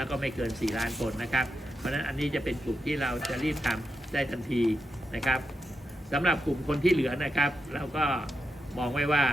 แล้วก็ไม่เกิน 4 ล้านคนนะครับ เพราะฉะนั้นอันนี้จะเป็นกลุ่มที่เราจะรีบทำได้ทันทีนะครับสำหรับกลุ่มคนที่เหลือนะครับ เราก็มองไว้ว่า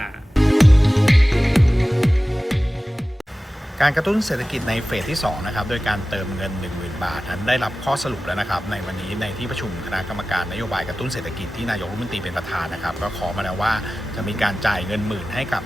การกระตุ้นเศรษฐกิจในเฟสที่ 2 นะครับ โดยการเติมเงิน 10,000 บาทนั้นได้รับข้อสรุปแล้วนะครับ ในวันนี้ในที่ประชุมคณะกรรมการนโยบายกระตุ้นเศรษฐกิจที่นายกรัฐมนตรีเป็นประธานนะครับ ก็ขอมาแล้วว่าจะมีการจ่ายเงินหมื่นให้กับ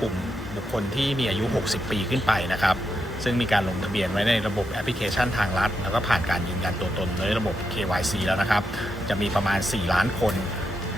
กลุ่มบุคคลที่มีอายุ 60 ปีขึ้นไปนะครับ ซึ่งมีการลงทะเบียนไว้ในระบบแอปพลิเคชันทางรัฐ แล้วก็ผ่านการยืนยันตัวตนในระบบ KYC แล้วนะครับ จะมีประมาณ 4 ล้านคน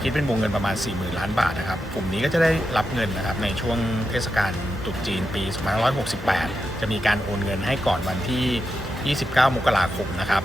คิดเป็นวงเงินประมาณ 40,000 ล้านบาทนะครับ กลุ่มนี้ก็จะได้รับเงินนะครับในช่วงเทศกาลตรุษจีนปี 2568 จะมีการโอนเงินให้ก่อนวันที่ 29 มกราคมนะครับ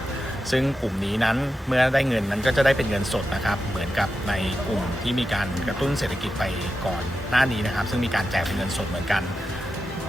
ซึ่งกลุ่มนี้นั้นเมื่อได้เงินนั้นก็จะได้เป็นเงินสดนะครับ เหมือนกับในกลุ่มที่มีการกระตุ้นเศรษฐกิจไปก่อนหน้านี้นะครับ ซึ่งมีการแจกเป็นเงินสดเหมือนกัน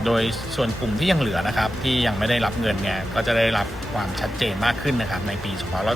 โดยส่วนกลุ่มที่ยังเหลือนะครับ ที่ยังไม่ได้รับเงินเนี่ยก็จะได้รับความชัดเจนมากขึ้นนะครับในปี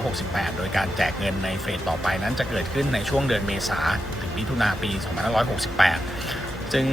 2568 โดยการแจกเงินในเฟสต่อไปนั้นจะเกิดขึ้นในช่วงเดือนเมษาถึงมิถุนาปี 2568 ซึ่ง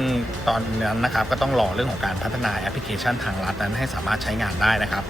ตอนนั้นนะครับก็ต้องรอเรื่องของการพัฒนาแอปพลิเคชันทางรัฐนั้นให้สามารถใช้งานได้นะครับ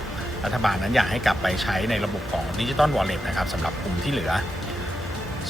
รัฐบาลนั้นอยากให้กลับไปใช้ในระบบของดิจิตอลวอลเล็ตนะครับสำหรับกลุ่มที่เหลือ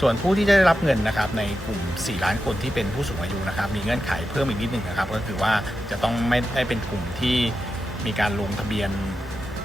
ส่วนผู้ที่ได้รับเงินนะครับในกลุ่ม 4 ล้านคนที่เป็นผู้สูงอายุนะครับ มีเงื่อนไขเพิ่มอีกนิดหนึ่งนะครับ ก็คือว่าจะต้องไม่ได้เป็นกลุ่มที่มีการลงทะเบียน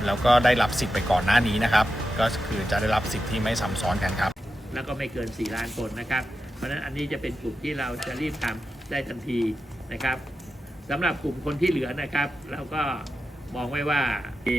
แล้วก็ได้รับสิทธิ์ไปก่อนหน้านี้นะครับ ก็คือจะได้รับสิทธิ์ที่ไม่ซ้ำซ้อนกันครับ แล้วก็ไม่เกิน 4 ล้านคนนะครับ เพราะฉะนั้นอันนี้จะเป็นกลุ่มที่เราจะรีบทำได้ทันทีนะครับสำหรับกลุ่มคนที่เหลือนะครับ เราก็มองไว้ว่าปี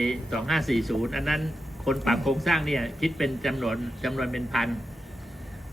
2540 อันนั้นคนปรับโครงสร้างเนี่ยคิดเป็นจำนวนจำนวนเป็นพัน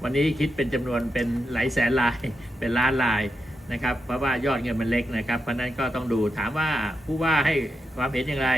วันนี้คิดเป็นจำนวนเป็นหลายแสนลาย เป็นล้านลายนะครับ เพราะว่ายอดเงินมันเล็กนะครับเพราะนั้นก็ต้องดูถามว่าผู้ว่าให้ความเห็นอย่างไร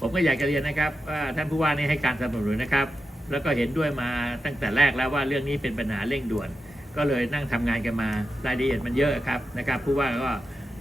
ผมก็อยากจะเรียนนะครับว่าท่านผู้ว่านี่ให้การสนับสนุนนะครับ แล้วก็เห็นด้วยมาตั้งแต่แรกแล้วว่าเรื่องนี้เป็นปัญหาเร่งด่วน ก็เลยนั่งทำงานกันมารายละเอียดมันเยอะครับนะครับ ผู้ว่าก็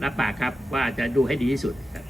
รับปากครับว่าจะดูให้ดีที่สุดครับ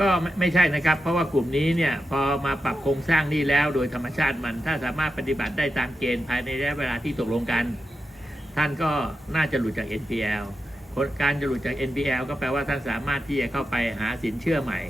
ก็ไม่ใช่นะครับ เพราะว่ากลุ่มนี้เนี่ยพอมาปรับโครงสร้างนี้แล้วโดยธรรมชาติมันถ้าสามารถปฏิบัติได้ตามเกณฑ์ภายในระยะเวลาที่ตกลงกัน ท่านก็น่าจะหลุดจาก NPL การจะหลุดจาก NPL ก็แปลว่าท่านสามารถที่จะเข้าไปหาสินเชื่อใหม่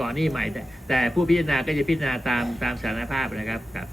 ก่อนหนี้ใหม่ แต่ผู้พิจารณาก็จะพิจารณาตามตามสถานภาพนะครับ